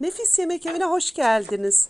Nefis Yemek Evi'ne hoş geldiniz.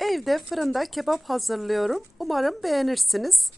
Evde fırında kebap hazırlıyorum. Umarım beğenirsiniz.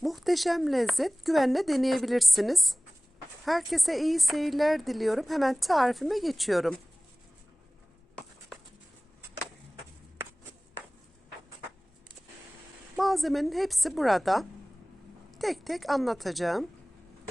Muhteşem lezzet, güvenle deneyebilirsiniz. Herkese iyi seyirler diliyorum. Hemen tarifime geçiyorum. Malzemenin hepsi burada. Tek tek anlatacağım.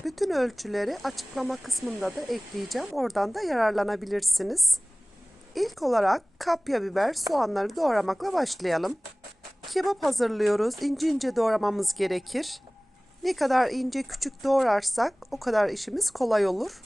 Bütün ölçüleri açıklama kısmında da ekleyeceğim. Oradan da yararlanabilirsiniz. İlk olarak kapya biber, soğanları doğramakla başlayalım. Kebap hazırlıyoruz. İnce ince doğramamız gerekir. Ne kadar ince küçük doğrarsak o kadar işimiz kolay olur.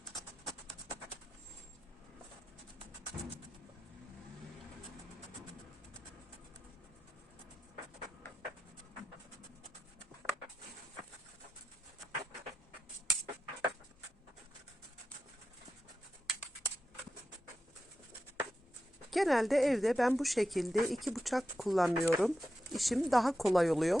Genelde evde ben bu şekilde iki bıçak kullanıyorum. İşim daha kolay oluyor.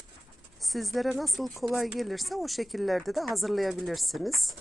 Sizlere nasıl kolay gelirse o şekillerde de hazırlayabilirsiniz.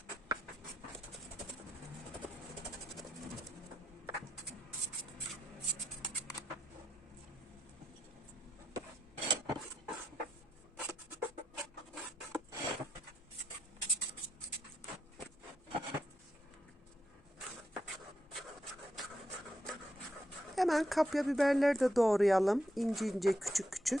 Hemen kapya biberleri de doğrayalım. İnce ince küçük küçük.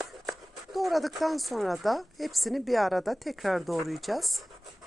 Doğradıktan sonra da hepsini bir arada tekrar doğrayacağız.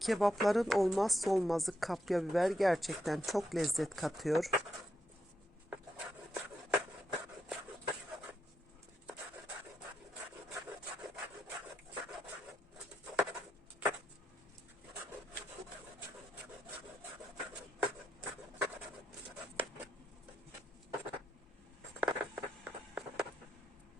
Kebapların olmazsa olmazı kapya biber gerçekten çok lezzet katıyor.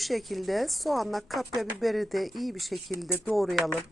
Bu şekilde soğanla kapya biberi de iyi bir şekilde doğrayalım.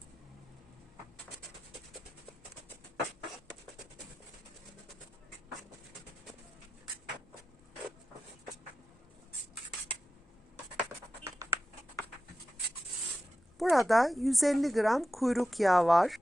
Burada 150 gram kuyruk yağı var.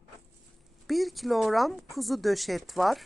1 kilogram kuzu döşet var.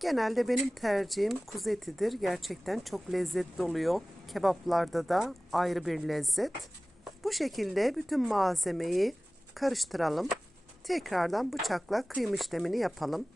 Genelde benim tercihim kuzu etidir. Gerçekten çok lezzetli oluyor. Kebaplarda da ayrı bir lezzet. Bu şekilde bütün malzemeyi karıştıralım. Tekrardan bıçakla kıyım işlemini yapalım.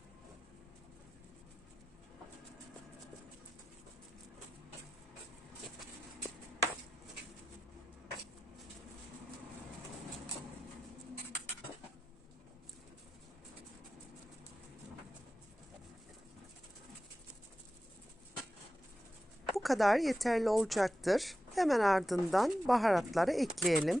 Kadar yeterli olacaktır. Hemen ardından baharatları ekleyelim.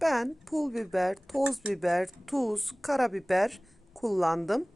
Ben pul biber, toz biber, tuz, karabiber kullandım.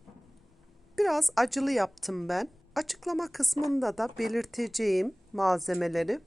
Biraz acılı yaptım ben. Açıklama kısmında da belirteceğim malzemeleri.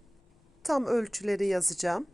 Tam ölçüleri yazacağım.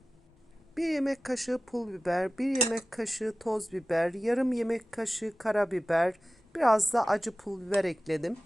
1 yemek kaşığı pul biber, 1 yemek kaşığı toz biber, yarım yemek kaşığı karabiber, biraz da acı pul biber ekledim.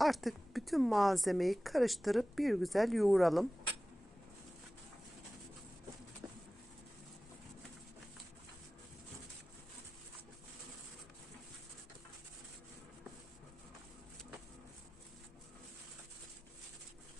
Artık bütün malzemeyi karıştırıp bir güzel yoğuralım.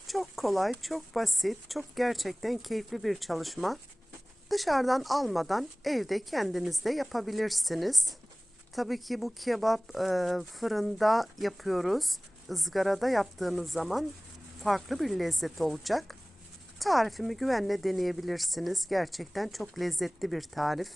Çok kolay, çok basit, çok gerçekten keyifli bir çalışma. Dışarıdan almadan evde kendiniz de yapabilirsiniz. Tabii ki bu kebap e, fırında yapıyoruz. Izgarada yaptığınız zaman farklı bir lezzet olacak. Tarifimi güvenle deneyebilirsiniz. Gerçekten çok lezzetli bir tarif.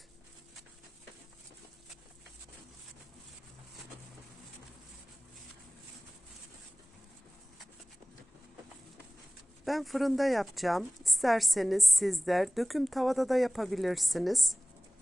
Ben fırında yapacağım. İsterseniz sizler döküm tavada da yapabilirsiniz.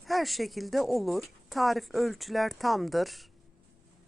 Her şekilde olur. Tarif ölçüler tamdır.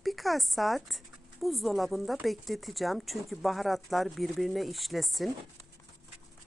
Birkaç saat buzdolabında bekleteceğim çünkü baharatlar birbirine işlesin.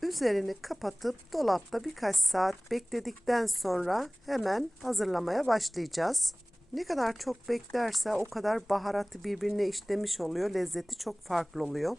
Üzerini kapatıp dolapta birkaç saat bekledikten sonra hemen hazırlamaya başlayacağız. Ne kadar çok beklerse o kadar baharatı birbirine işlemiş oluyor. Lezzeti çok farklı oluyor.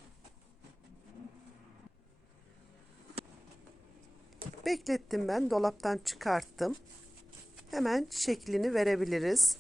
Beklettim ben dolaptan çıkarttım. Hemen şeklini verebiliriz.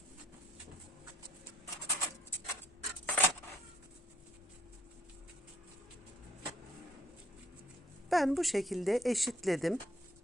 Ben bu şekilde eşitledim.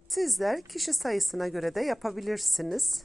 Sizler kişi sayısına göre de yapabilirsiniz.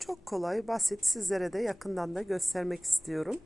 Çok kolay, basit. Sizlere de yakından da göstermek istiyorum.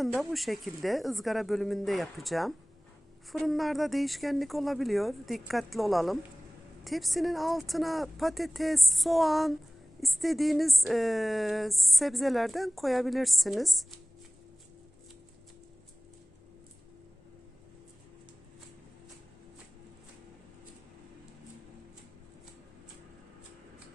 Fırında bu şekilde ızgara bölümünde yapacağım. Fırınlarda değişkenlik olabiliyor. Dikkatli olalım. Tepsinin altına patates, soğan, istediğiniz e, sebzelerden koyabilirsiniz.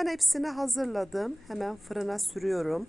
Ben hepsini hazırladım. Hemen fırına sürüyorum.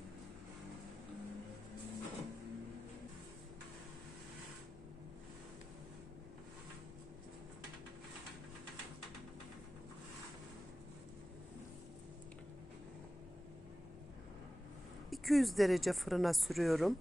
...200 derece fırına sürüyorum.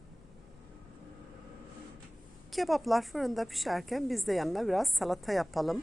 Kebaplar fırında pişerken biz de yanına biraz salata yapalım.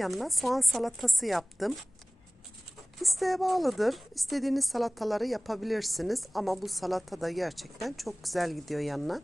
Yanına soğan salatası yaptım. İsteğe bağlıdır. İstediğiniz salataları yapabilirsiniz ama bu salata da gerçekten çok güzel gidiyor yanına.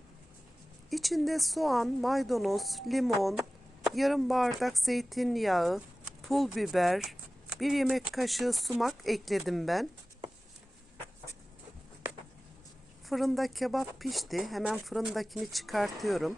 İçinde soğan, maydanoz, limon, yarım bardak zeytinyağı, pul biber, bir yemek kaşığı sumak ekledim ben. Fırında kebap pişti. Hemen fırındakini çıkartıyorum.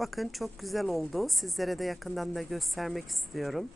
Bakın çok güzel oldu. Sizlere de yakından da göstermek istiyorum.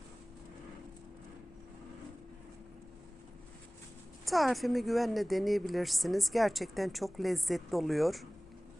Tarifimi güvenle deneyebilirsiniz. Gerçekten çok lezzetli oluyor.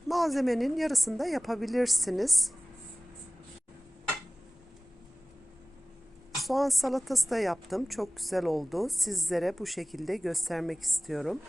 Malzemenin yarısını da yapabilirsiniz. Soğan salatası da yaptım. Çok güzel oldu. Sizlere bu şekilde göstermek istiyorum.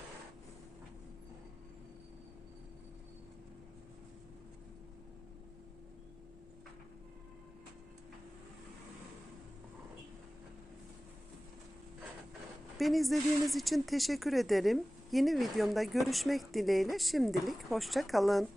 Beni izlediğiniz için teşekkür ederim. Yeni videomda görüşmek dileğiyle şimdilik hoşça kalın.